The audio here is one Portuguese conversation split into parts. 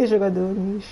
aí, jogadores?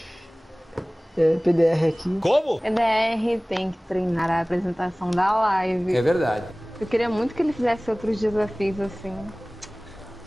É, PDR aqui. Como? EDR tem que treinar a apresentação da live. É verdade. Eu queria muito que ele fizesse outros desafios assim.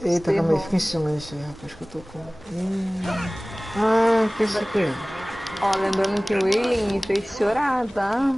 Eita, calma aí, fica em silêncio aí, rapaz, que eu tô com. Hum. Ah, que isso aqui? Ó, lembrando que o William me fez chorar, tá?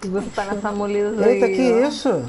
Se você tá nessa moleza Eita, aí. que ó. isso?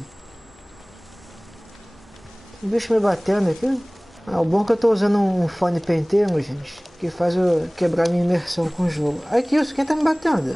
O bicho me batendo aqui. Ah, o bom é que eu tô usando um fone penteiro, gente, que faz eu quebrar minha imersão com o jogo. Ai, que isso? Quem tá me batendo?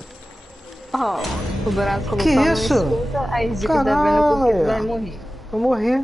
Ó, o colocou Que não isso? escuta as dicas da vendo porque vai morrer. Vou morrer.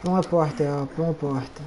Pra uma porta, ó, pra uma porta.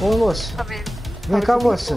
Ô moço, Tá vendo? vem cá moça.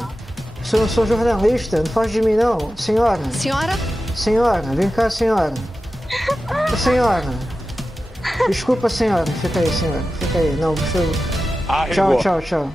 Sou, não sou jornalista, não foge de mim não. Senhora, Senhora? senhora, vem cá senhora. Ô, Senhora. Desculpa senhora, fica aí senhora, fica aí. Não, deixa eu... Tchau, Arregou. tchau, tchau.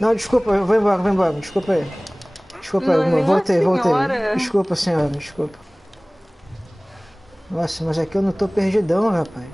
Não, desculpa, eu vou embora, vou embora, desculpa aí. Desculpa Não aí, é amor, nem uma voltei, voltei. senhora. Desculpa, senhora, desculpa. Nossa, mas aqui eu não tô perdidão, rapaz.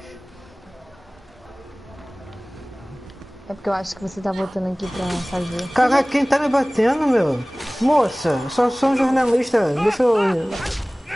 É porque eu acho que você tá voltando aqui pra fazer. Caraca, quem tá me batendo, meu? Moça, só sou um jornalista, deixa eu...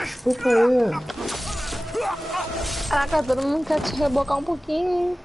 Desculpa aí. Caraca, todo mundo quer te rebocar um pouquinho.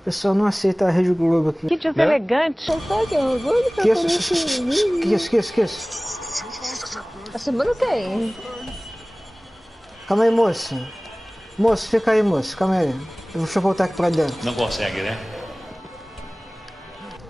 O pessoal não aceita a Rede Globo aqui. Que deselegante. Consegue, orgulho, Que isso, que isso, que isso, que isso? Tá chamando quem? Calma aí, moça. Moço, fica aí, moço, calma aí. Deixa eu voltar aqui pra dentro. Não consegue, né?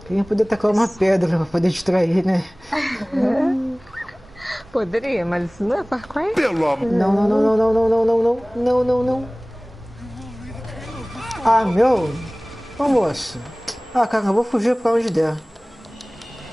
Queria poder tacar uma pedra pra poder distrair, né? Poderia, mas isso não é Far Cry. Não, não, não, não, não, não, não, não, não, não, não, não. Ah, meu. Ô, moço. Ah, cara, eu vou fugir pra onde der.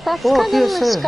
Tá ficando que isso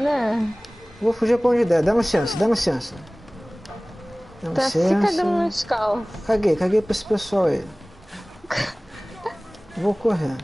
né? Vou fugir pra onde der. Dá licença, dá licença. Dá Tá licença. cagando nas calças. Caguei, caguei pra esse pessoal aí. Vou correr.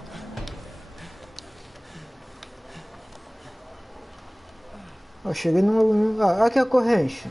Ó, cheguei no. no- Ah, aqui a corrente.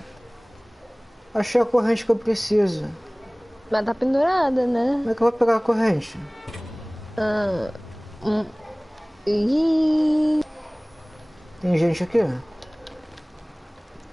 Achei a corrente que eu preciso. Mas tá pendurada, né? Como é que eu vou pegar a corrente? Ah, hum. Ih, Tem gente aqui?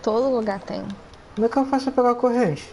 todo lugar tem. Como é que eu faço pra pegar a corrente?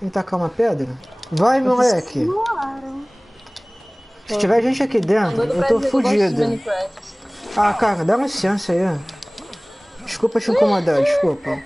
Tem que tacar uma pedra? Vai, moleque! Se tiver gente aqui dentro, Todo eu tô. Minecraft. Ah, cara, dá licença aí. Desculpa te incomodar, desculpa.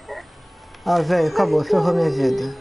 Ah, velho, acabou, ferrou minha vida.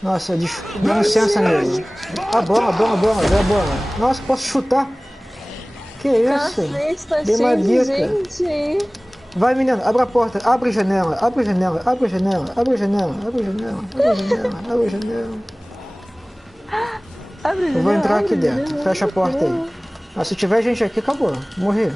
Nossa, des... dá licença, nego. Ah, bola, bola, bola, dá bola. Nossa, posso chutar? Que isso? Dei uma dica. Vai, menino, abre a porta, abre a janela, abre a janela, abre a janela, abre a janela, abre a janela, abre a janela, abre a janela. Abre, Eu vou entrar aqui dentro, fecha a porta aí. Ah, se tiver gente aqui, acabou, morri.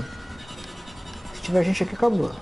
Se tiver gente aqui, acabou.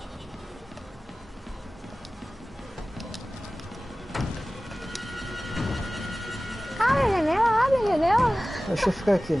Abre a janela, abre a janela. Deixa eu ficar aqui.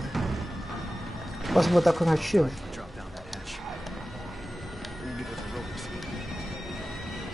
Posso botar curativo?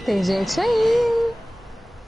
Tem gente aí.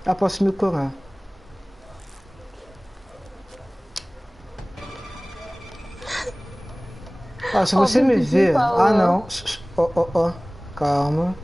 Ah, posso me curar. Ah, se você o me ver... Ah, não. Ó, ó, ó. Calma.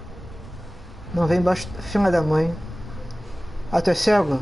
Não vem embaixo... Filha da mãe. Ah, tu é cego?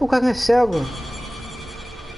O cara é cego.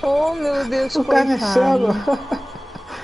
Oh, meu Deus, O cara é coitado. cego.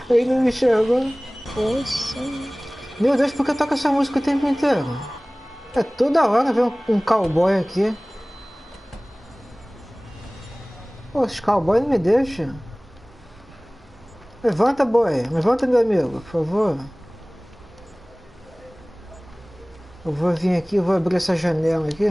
Ele não me enxergou. Poxa. Meu Deus, por que toca essa música o tempo inteiro? É toda hora ver um, um cowboy aqui. Pô, esses cowboy não me deixam. Levanta, boy. Levanta, meu amigo, por favor. Eu vou vir aqui, eu vou abrir essa janela aqui.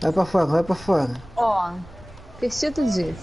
Vai pra fora, vai pra fora. Ó, Peixito disse.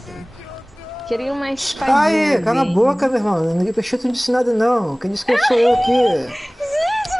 Queria uma espadinha. Ai, cala a boca, meu irmão. Ninguém Peixoto não disse nada, não. Quem disse que eu sou eu aqui? Gente,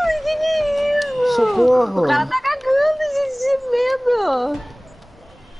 mas que que é isso? Socorro. O cara tá cagando, gente, de medo.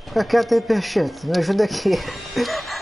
Fica quieto aí, Peixoto. Me ajuda aqui.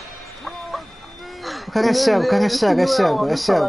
O cara é cego, o cara é cego, é cego, é cego.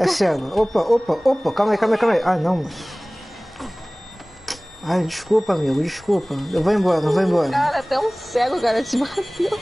É cego. Opa, opa, opa, calma aí, calma aí, calma aí. Ah, não, moço. Ai, desculpa, amigo, desculpa. Eu vou embora, eu vou embora. Cara, até um cego, cara, te bateu.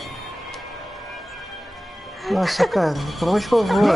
Nossa, cara, pra onde que eu vou?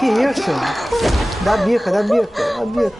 Que isso? Dá bica, dá bica, dá bica.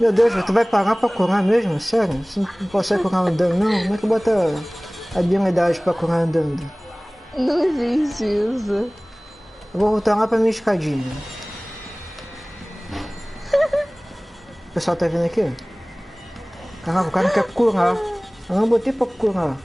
Meu Deus, tu vai parar pra curar mesmo? Sério? Você não consegue curar andando, não? Como é que bota a habilidade pra curar andando? Não existe isso. Eu vou voltar lá pra minha escadinha. O pessoal tá vindo aqui? Caraca, o cara quer curar. Eu não botei pra curar.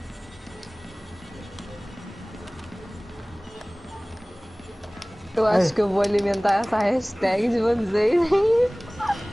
Eu acho Aí. que eu vou alimentar essa hashtag de vocês.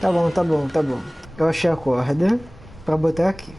Tá bom, tá bom, tá bom. Eu achei a corda pra botar aqui.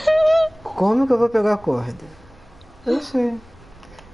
Como que eu vou pegar a corda? Eu sei.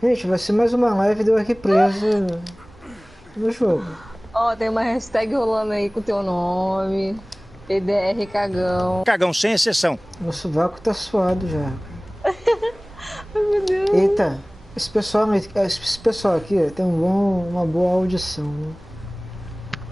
Gente, vai ser mais uma live de eu aqui preso no jogo. Ó, tem uma hashtag rolando aí com teu nome. PDR cagão. Cagão sem exceção. Meu sovaco tá suado já. Ai, meu Deus. Eita, esse pessoal, esse pessoal aqui tem um bom, uma boa audição. Né?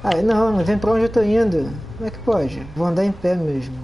Ah, não, não vem pra onde eu tô indo. Como é que pode? Vou andar em pé mesmo.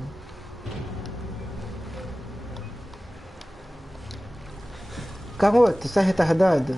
Garoto, tá retardado?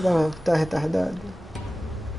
Tá, tá retardado?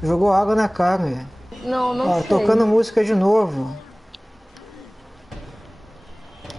Jogou água na cara. Não, não Ó, sei. tocando música de novo.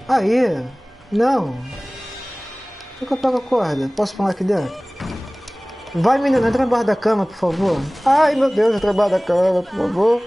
Aí, não. Como que eu pego a corda? Posso pular aqui dentro? Vai, menina, entra embaixo da cama, por favor. Ai, meu Deus, entra embaixo da cama, por favor.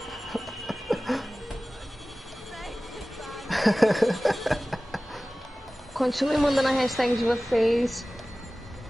Continue mandando a hashtag de vocês.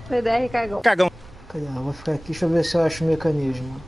PDR cagão. Cagão. Cadê? Eu vou ficar aqui, deixa eu ver se eu acho o mecanismo.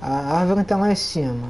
A árvore tá lá em cima.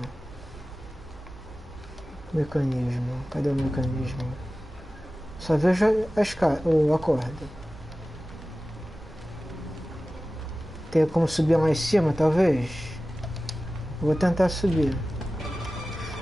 Mecanismo. Cadê o mecanismo? Só vejo a escada, ou a corda. Tem como subir lá em cima, talvez? Vou tentar subir.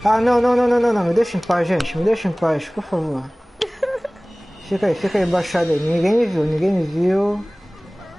Ah, não, não, não, não, não, não. Me deixa em paz, gente. Me deixa em paz, por favor. Fica aí, fica aí baixado aí. Ninguém me viu, ninguém me viu.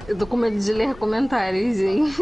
Eu tô com medo de ler comentários, gente.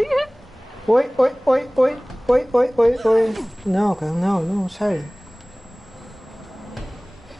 Oi, oi, oi, oi, oi, oi, oi, oi. Não, cara, não, não, sai.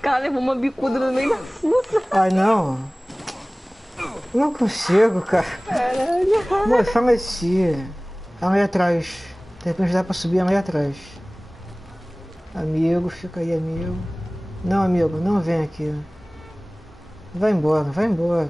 Cara, levou uma bicuda no meio da fuça. Ai, não. Não consigo, cara. Caralho. Mano, fala assim. Ali atrás. De repente dá pra subir ali atrás. Amigo, fica aí, amigo. Não, amigo, não vem aqui. Vai embora, vai embora.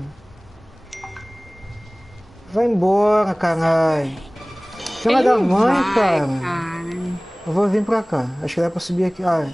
Vai embora, caralho. Filha da mãe, cara. Eu vou vir pra cá. Acho que dá pra subir aqui. Ah.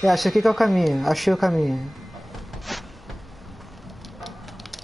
É, acho aqui que é o caminho. Achei o caminho.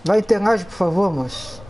Vai interagir, por favor, moço.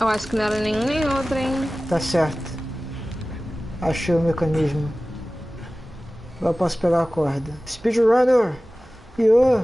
Eu acho que não era nenhum nem outro, hein? Tá certo. Achei o mecanismo. Agora eu posso pegar a corda. Speedrunner! Yo!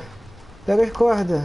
Pega a corda.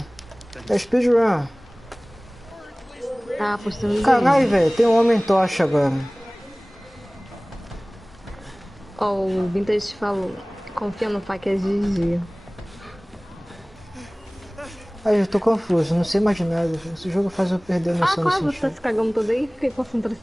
É speedrun. Tá postando Caralho, velho, tem um homem tocha agora. Ó, o Vintage falou. Confia no pai que é GG. Ai, eu tô confuso, não sei mais nada. Esse jogo faz eu perder a Ah, noção claro, do você tá se cagando todo aí. Fiquei concentrado